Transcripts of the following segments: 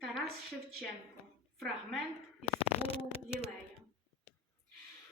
Тарас Шевченко. Фрагмент із твору Лілея.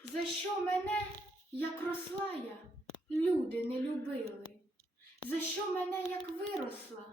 За що мене, як росла я, люди не любили? За що мене, як виросла,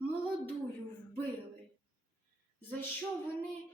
молодую вбили? За що вони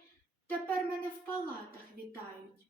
тепер мене в палатах вітають?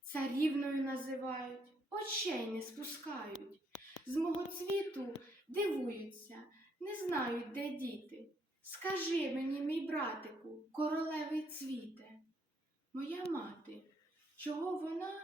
Царівною називають, очей не спускають. З мого цвіту дивуються, не знають, де діти. Скажи мені, мій братику, королевий цвіте, моя мати, чого вона,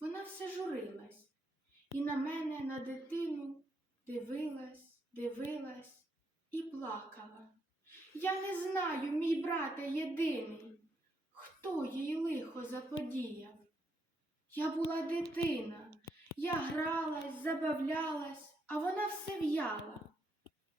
вона все журилась, і на мене, на дитину, дивилась, дивилась і плакала. Я не знаю, мій брате єдиний, хто їй лихо заподіяв. Я була дитина, я гралась, забавлялась, а вона все в'яла.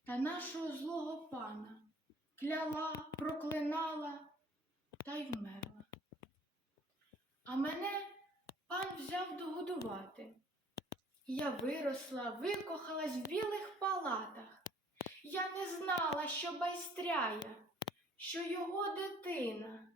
Та нашого злого пана кляла, проклинала та й вмерла. А мене пан взяв догодувати. Я виросла, викохалась в білих палатах. Я не знала, що байстряє, що його дитина.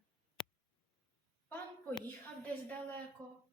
Пан поїхав десь далеко,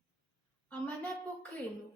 а мене покинув.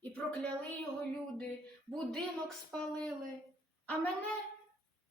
І прокляли його люди, будинок спалили, а мене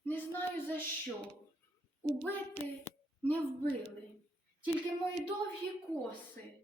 не знаю за що. Убити не вбили, тільки мої довгі коси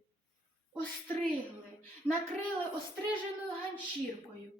остригли, накрили остриженою ганчіркою.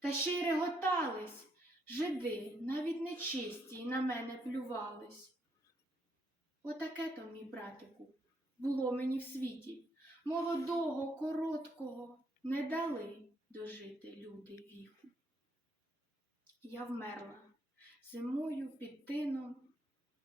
Та ще й реготались жиди, навіть нечисті, на мене плювались. Отаке то, мій братику, було мені в світі. Молодого, короткого не дали дожити люди віку. Я вмерла зимою під тином,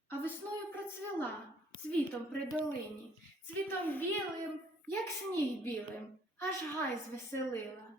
а весною процвіла цвітом при долині, цвітом білим, як сніг білим, аж гай звеселила.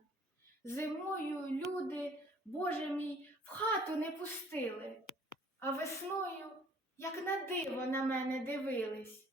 Зимою люди, Боже мій, в хату не пустили, а весною, як на диво, на мене дивились.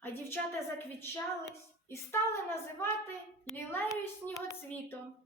А дівчата заквітчались і стали називати лілею снігоцвітом.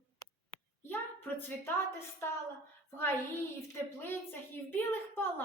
Я процвітати стала в гаї, і в теплицях,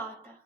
палатах.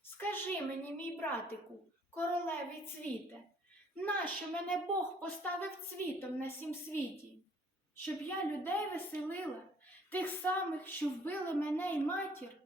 Скажи мені, мій братику, королеві цвіте, нащо мене Бог поставив цвітом на сім світі? Щоб я людей веселила, тих самих, що вбили мене і матір?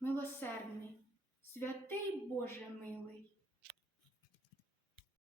Милосердний, святий Боже милий,